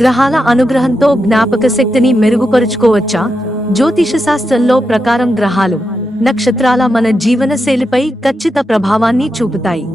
గ్రహాల అనుగ్రహంతో జ్ఞాపక శక్తిని మెరుగుపరుచుకోవచ్చా? జ్యోతిష శాస్త్రంలో ప్రకారం గ్రహాలు నక్షత్రాల మన జీవనశైలిపై ఖచ్చిత ప్రభావాన్ని చూపుతాయి.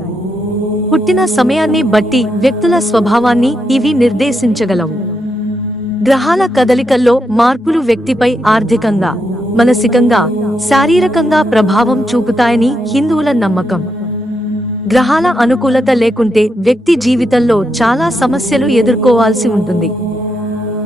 పుట్టిన సమయాన్ని బట్టి వ్యక్తుల స్వభావాన్ని ఇవి నిర్దేశించగలవు. గ్రహాల కదలికల్లో మార్పులు వ్యక్తిపై ఆర్థికంగా మానసికంగా శారీరకంగా ప్రభావం చూపుతాయని హిందువుల నమ్మకం. గ్రహాల అనుకూలత లేకుంటే వ్యక్తి జీవితంలో చాలా సమస్యలు ఎదుర్కోవాల్సి ఉంటుంది.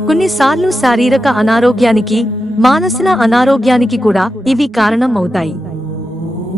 కొన్నిసార్లు శారీరక అనారోగ్యానికి మానసిక అనారోగ్యానికి కూడా ఇవి కారణం అవుతాయి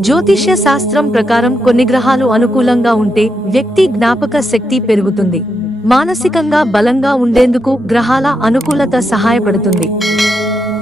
జ్యోతిష్య శాస్త్రం ప్రకారం కొన్ని గ్రహాలు అనుకూలంగా ఉంటే వ్యక్తి జ్ఞాపక శక్తి పెరుగుతుంది. మానసికంగా బలంగా ఉండేందుకు గ్రహాల అనుకూలత సహాయపడుతుంది.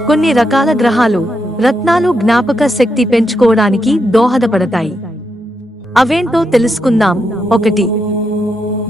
కొన్ని రకాల గ్రహాలు రత్నాలు జ్ఞాపక శక్తి పెంచుకోవడానికి దోహదపడతాయి. అవేంటో తెలుసుకుందాం. ఒకటి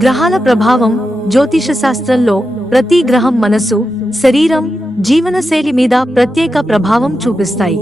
గ్రహాల ప్రభావం జ్యోతిష శాస్త్రంలో ప్రతి గ్రహం మనసు శరీరం జీవనశైలి మీద ప్రత్యేక ప్రభావం చూపిస్తాయి.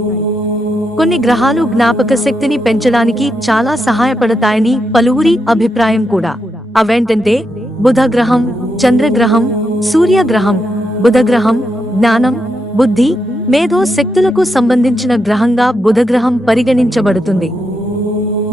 కొన్ని గ్రహాలు జ్ఞాపక శక్తిని పెంచడానికి చాలా సహాయపడతాయని పలువురి అభిప్రాయం కూడా. అవేంటంటే బుధ గ్రహం చంద్రగ్రహం సూర్యగ్రహం బుధగ్రహం జ్ఞానం బుద్ధి మేధో శక్తులకు సంబంధించిన గ్రహంగా బుధగ్రహం పరిగణించబడుతుంది.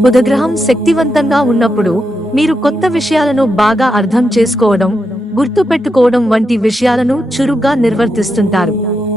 బుధగ్రహం శక్తివంతంగా ఉన్నప్పుడు మీరు కొత్త విషయాలను బాగా అర్థం చేసుకోవడం గుర్తుపెట్టుకోవడం వంటి విషయాలను చురుగ్గా నిర్వర్తిస్తుంటారు.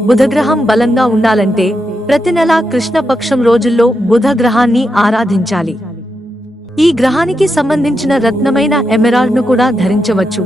బుధగ్రహం బలంగా ఉండాలంటే ప్రతి నెలా కృష్ణపక్షం రోజుల్లో బుధ గ్రహాన్ని ఆరాధించాలి. ఈ గ్రహానికి సంబంధించిన రత్నమైన ఎమెరాల్డ్ను కూడా ధరించవచ్చు.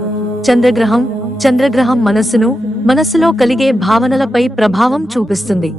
చంద్రగ్రహం చంద్రగ్రహం మనస్సును మనస్సులో కలిగే భావనలపై ప్రభావం చూపిస్తుంది.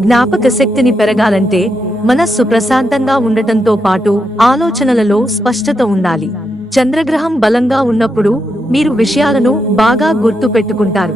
జ్ఞాపక శక్తిని పెరగాలంటే మనస్సు ప్రశాంతంగా ఉండటంతో పాటు ఆలోచనలలో స్పష్టత ఉండాలి. చంద్రగ్రహం బలంగా ఉన్నప్పుడు మీరు విషయాలను బాగా గుర్తు పెట్టుకుంటారు.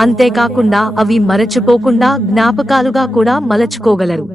అంతేకాకుండా అవి మరచిపోకుండా జ్ఞాపకాలుగా కూడా మలచుకోగలరు.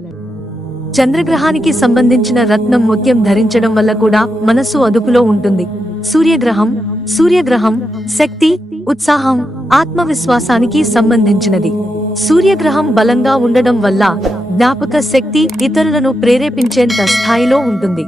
చంద్రగ్రహానికి సంబంధించిన రత్నం ముత్యం ధరించడం వల్ల కూడా మనసు అదుపులో ఉంటుంది. సూర్యగ్రహం సూర్యగ్రహం శక్తి ఉత్సాహం ఆత్మవిశ్వాసానికి సంబంధించినది. సూర్యగ్రహం బలంగా ఉండడం వల్ల జ్ఞాపక శక్తి ఇతరులను ప్రేరేపించేంత స్థాయిలో ఉంటుంది.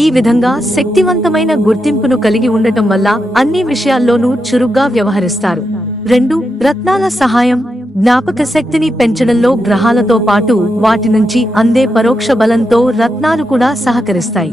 ఈ విధంగా శక్తివంతమైన గుర్తింపును కలిగి ఉండటం వల్ల అన్ని విషయాల్లోనూ చురుగ్గా వ్యవహరిస్తారు. రెండు రత్నాల సహాయం. జ్ఞాపక శక్తిని పెంచడంలో గ్రహాలతో పాటు వాటి నుంచి అందే పరోక్ష బలంతో రత్నాలు కూడా సహకరిస్తాయి.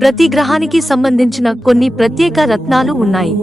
ప్రతి గ్రహానికి సంబంధించిన కొన్ని ప్రత్యేక రత్నాలు ఉన్నాయి.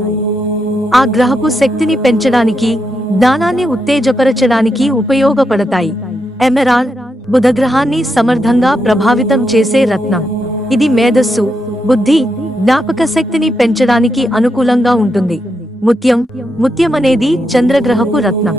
ఆ గ్రహపు శక్తిని పెంచడానికి జ్ఞానాన్ని ఉత్తేజపరచడానికి ఉపయోగపడతాయి. ఎమెరాల్ బుధగ్రహాన్ని సమర్థంగా ప్రభావితం చేసే రత్నం. ఇది మేధస్సు బుద్ధి జ్ఞాపక శక్తిని పెంచడానికి అనుకూలంగా ఉంటుంది. ముత్యం ముత్యం అనేది చంద్రగ్రహపు రత్నం.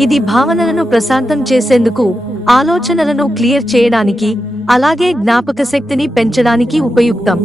ఇది భావనలను ప్రశాంతం చేసేందుకు ఆలోచనలను క్లియర్ చేయడానికి అలాగే జ్ఞాపక శక్తిని పెంచడానికి ఉపయుక్తం.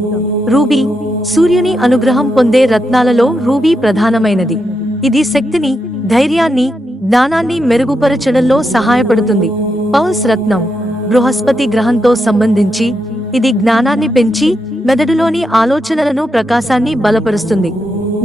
రూబీ సూర్యుని అనుగ్రహం పొందే రత్నాలలో రూబీ ప్రధానమైనది. ఇది శక్తిని ధైర్యాన్ని జ్ఞానాన్ని మెరుగుపరచడంలో సహాయపడుతుంది. పౌల్స్ రత్నం బృహస్పతి గ్రహంతో సంబంధించి ఇది జ్ఞానాన్ని పెంచి మెదడులోని ఆలోచనలను ప్రకాశాన్ని బలపరుస్తుంది.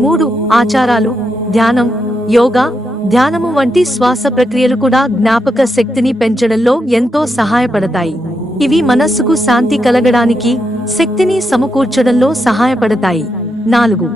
మూడు ఆచారాలు ధ్యానం యోగా ధ్యానము వంటి శ్వాస ప్రక్రియలు కూడా జ్ఞాపక శక్తిని పెంచడంలో ఎంతో సహాయపడతాయి. ఇవి మనస్సుకు శాంతి కలగడానికి శక్తిని సమకూర్చడంలో సహాయపడతాయి. నాలుగు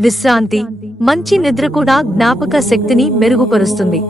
విశ్రాంతి మంచి నిద్ర కూడా జ్ఞాపక శక్తిని మెరుగుపరుస్తుంది.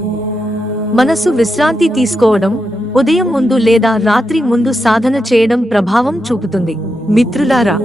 మనసు విశ్రాంతి తీసుకోవడం ఉదయం ముందు లేదా రాత్రి ముందు సాధన చేయడం ప్రభావం చూపుతుంది. మిత్రులారా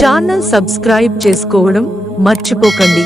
ఛానల్ సబ్స్క్రైబ్ చేసుకోవడం మర్చిపోకండి.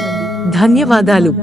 ధన్యవాదాలు.